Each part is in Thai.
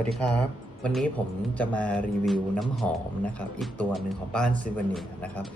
วัสดีครับ วันนี้ผมจะมารีวิวน้ำหอมนะครับ อีกตัวหนึ่งของบ้านซิวเนียนะครับ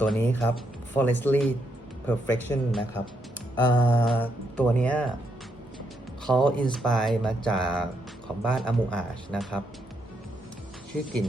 ตัวนี้ครับ Forestly Perfection นะครับตัวเนี้ยเขาอินสปายมาจากของบ้าน a m u a g นะครับ ชื่อกลิ่น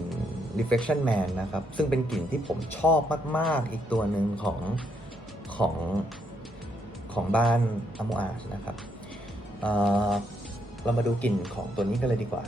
Reflection Man นะครับ ซึ่งเป็นกลิ่นที่ผมชอบมาก ๆ อีกตัวหนึ่งของของของบ้าน a m u a g นะครับ เรามาดูกลิ่นของตัวนี้กันเลยดีกว่า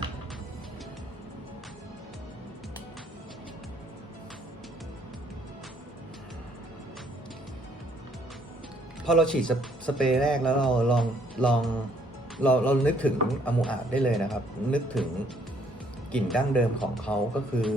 พอเราฉีดสเปสเปรย์แรกแล้วเราลองลองเราเรานึกถึงอมูอาดได้เลยนะครับ นึกถึงกลิ่นดั้งเดิมของเขาก็คือ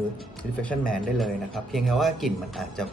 Reflection Man ได้เลยนะครับ เพียงแค่ว่ากลิ่นมันอาจจะ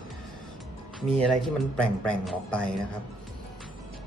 มีอะไรที่มันแปลงแปลงๆออกไปนะครับ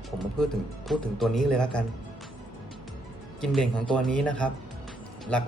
ผมมาพูดถึงพูดถึงตัวนี้เลยแล้วกัน กลิ่นเด่นของตัวนี้นะครับ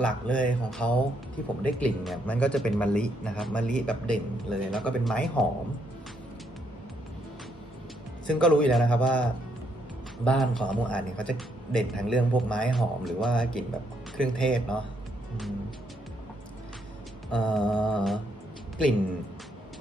หลักๆเลยของเขาที่ผมได้กลิ่นเนี่ยมันก็จะเป็นมะลินะครับมะลิแบบเด่นเลยแล้วก็เป็นไม้หอม ซึ่งก็รู้อยู่แล้วนะครับว่าบ้านของอมูอาดเนี่ยเขาจะเด่นทั้งเรื่องพวกไม้หอม หรือว่ากลิ่นแบบเครื่องเทศเนาะกลิ่น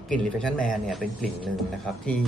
กลิ่น Reflection Man เนี่ยเป็นกลิ่นหนึ่งนะครับที่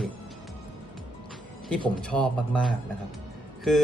ที่ผมชอบมาก ๆนะครับ คือ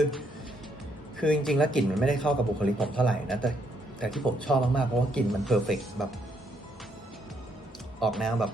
คือจริงๆแล้วกลิ่นมันไม่ได้เข้ากับบุคลิกผมเท่าไหร่นะแต่แต่ที่ผมชอบมากๆเพราะว่ากลิ่นมันเพอร์เฟกแบบ ออกแนวแบบ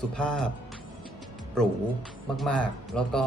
สุภาพหรูมาก ๆ แล้วก็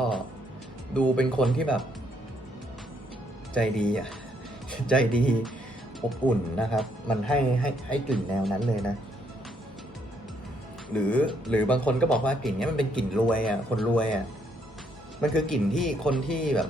ดูเป็นคนที่แบบ ใจดีอะใจดีอบอุ่นนะครับ มันให้ให้ให้กลิ่นแนวนั้นเลยนะ หรือหรือบางคนก็บอกว่ากลิ่นนี้มันเป็นกลิ่นรวยอะคนรวยอะมันคือกลิ่นที่คนที่แบบ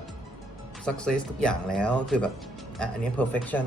success ทุกอย่างแล้วคือแบบอะอันนี้ perfection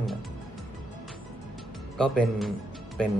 ก็เป็นเป็น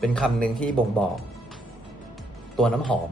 เป็นคำหนึ่งที่บ่งบอกตัวน้ำหอม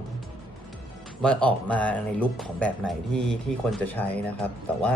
ว่าออกมาในลุคของแบบไหนที่ที่คนจะใช้นะครับ แต่ว่า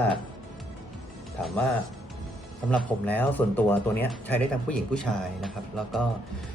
ถามว่าสำหรับผมแล้วส่วนตัวตัวเนี้ยใช้ได้ทั้งผู้หญิงผู้ชายนะครับ แล้วก็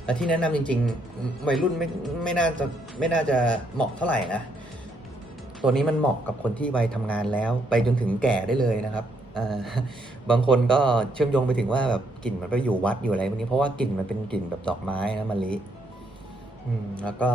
และที่แนะนำจริง ๆ วัยรุ่นไม่ไม่น่าจะไม่น่าจะเหมาะเท่าไหร่นะ ตัวนี้มันเหมาะกับคนที่วัยทำงานแล้ว ไปจนถึงแก่ได้เลยนะครับบางคนก็เชื่อมโยงไปถึงว่าแบบกลิ่นมันไปอยู่วัดอยู่อะไรพวกนี้เพราะว่ากลิ่นมันเป็นกลิ่นแบบดอกไม้นะมะลิอืมแล้วก็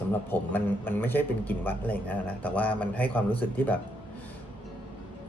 สำหรับผมมันมันไม่ใช่เป็นกลิ่นวัดอะไรอย่างเงี้ยนะแต่ว่ามันให้ความรู้สึกที่แบบ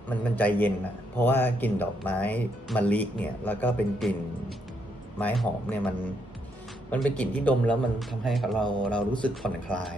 มันมันใจเย็นนะเพราะว่ากลิ่นดอกไม้มะลิเนี่ย แล้วก็เป็นกลิ่นไม้หอมเนี่ยมัน มันเป็นกลิ่นที่ดมแล้วมันทำให้เราเรารู้สึกผ่อนคลาย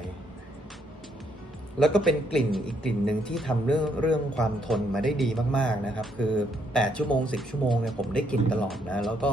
แล้วก็เป็นกลิ่นอีกกลิ่นหนึ่งที่ทำเรื่องเรื่องความทนมาได้ดีมากๆนะครับ คือ 8 ชั่วโมง 10 ชั่วโมงเนี่ยผมได้กลิ่นตลอดนะ แล้วก็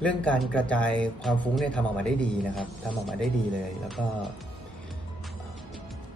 เรื่องการกระจายความฟุ้งเนี่ยทำออกมาได้ดีนะครับทำออกมาได้ดีเลย แล้วก็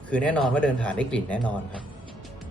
คือแน่นอนว่าเดินผ่านได้กลิ่นแน่นอนครับ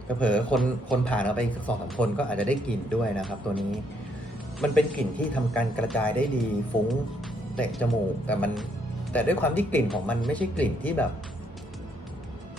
ก็เผลอคนคนผ่านเอาไปสองสามคนก็อาจจะได้กลิ่นด้วยนะครับ ตัวนี้ มันเป็นกลิ่นที่ทำการกระจายได้ดีฟุ้งเตะจมูกแต่มันแต่ด้วยความที่กลิ่นของมันไม่ใช่กลิ่นที่แบบ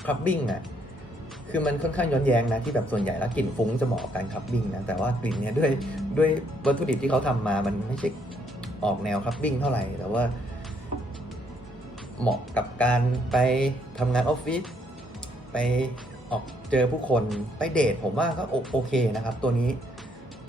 คลับบิ้งอะคือมันค่อนข้างย้อนแย้งนะที่แบบส่วนใหญ่แล้วกลิ่นฟุ้งจะเหมาะกับการคลับบิ้งนะแต่ว่ากลิ่นเนี้ยด้วยด้วยวัตถุดิบที่เขาทำมามันไม่ใช่ออกแนวคลับบิ้งเท่าไหร่แต่ว่า เหมาะกับการไปทำงานออฟฟิศไปออกเจอผู้คนไปเดทผมว่าก็โอโอเคนะครับ ตัวนี้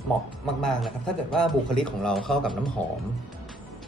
เหมาะมากๆนะครับ ถ้าเกิดว่าบุคลิกของเราเข้ากับน้ำหอม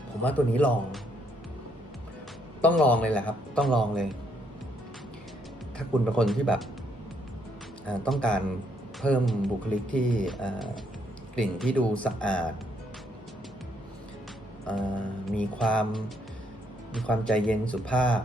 ผมว่าตัวนี้ลอง ต้องลองเลยแหละครับ ต้องลองเลย ถ้าคุณเป็นคนที่แบบต้องการเพิ่มบุคลิกที่กลิ่นที่ดูสะอาดอมีความมีความใจเย็นสุภาพ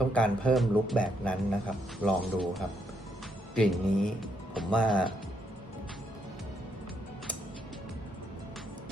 ต้องการเพิ่มลุคแบบนั้นนะครับ ลองดูครับ กลิ่นนี้ผมว่า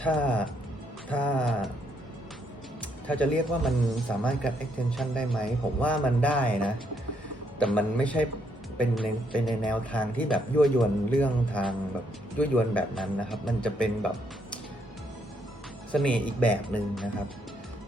ถ้าถ้าถ้าจะเรียกว่ามันสามารถ grab attention ได้ไหม ผมว่ามันได้นะ แต่มันไม่ใช่เป็นในเป็นในแนวทางที่แบบยั่วยวนเรื่องทางแบบยั่วยวนแบบนั้นนะครับ มันจะเป็นแบบเสน่ห์อีกแบบหนึ่งนะครับ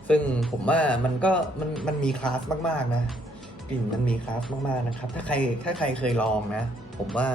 ซึ่งผมว่ามันก็มันมันมีคลาสมากๆนะกลิ่นมันมีคลาสมากๆนะครับ ถ้าใครถ้าใครเคยลองนะ ผมว่า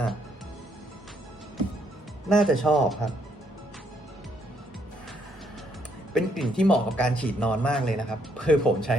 น่าจะชอบครับ เป็นกลิ่นที่เหมาะกับการฉีดนอนมากเลยนะครับคือผมใช้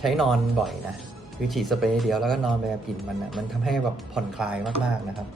ใช้นอนบ่อยนะ คือฉีดสเปรย์เดียวแล้วก็นอนไปกับกลิ่นมันนะมันทำให้แบบผ่อนคลายมากๆนะครับ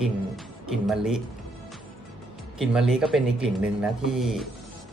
กลิ่นกลิ่นมะลิกลิ่นมะลิก็เป็นอีกกลิ่นหนึ่งนะที่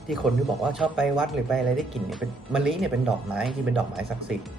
ที่คนที่บอกว่าชอบไปวัดหรือไปอะไรได้กลิ่นเนี่ยเป็นมะลิเนี่ยเป็นดอกไม้ที่เป็นดอกไม้ศักดิ์สิทธิ์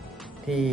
ที่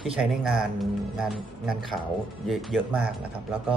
ที่ใช้ในงานงานงานขาวเยอะเยอะมากนะครับ แล้วก็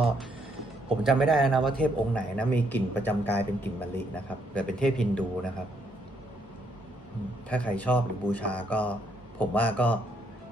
ผมจำไม่ได้แล้วนะว่าเทพองค์ไหนนะมีกลิ่นประจำกายเป็นกลิ่นมะลินะครับแต่เป็นเทพฮินดูนะครับ ถ้าใครชอบหรือบูชาก็ ผมว่าก็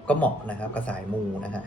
ก็เหมาะนะครับกับสายมูนะฮะ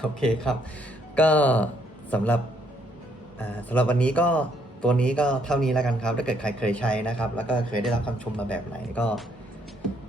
โอเคครับ ก็สำหรับสำหรับวันนี้ก็ตัวนี้ก็เท่านี้แล้วกันครับ ถ้าเกิดใครเคยใช้นะครับ แล้วก็เคยได้รับคำชมมาแบบไหนก็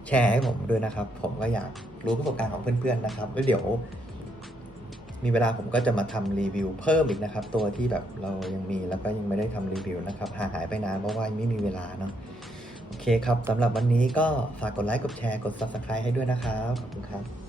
แชร์ให้ผมด้วยนะครับ ผมก็อยากรู้ประสบการณ์ของเพื่อนๆนะครับแล้วเดี๋ยว มีเวลาผมก็จะมาทำรีวิวเพิ่มอีกนะครับ ตัวที่แบบเรายังมีแล้วก็ยังไม่ได้ทำรีวิวนะครับหาหายไปนานเพราะว่าไม่มีเวลาเนาะ โอเคครับสำหรับวันนี้ก็ฝากกดไลค์กดแชร์กด subscribe ให้ด้วยนะครับ ขอบคุณครับ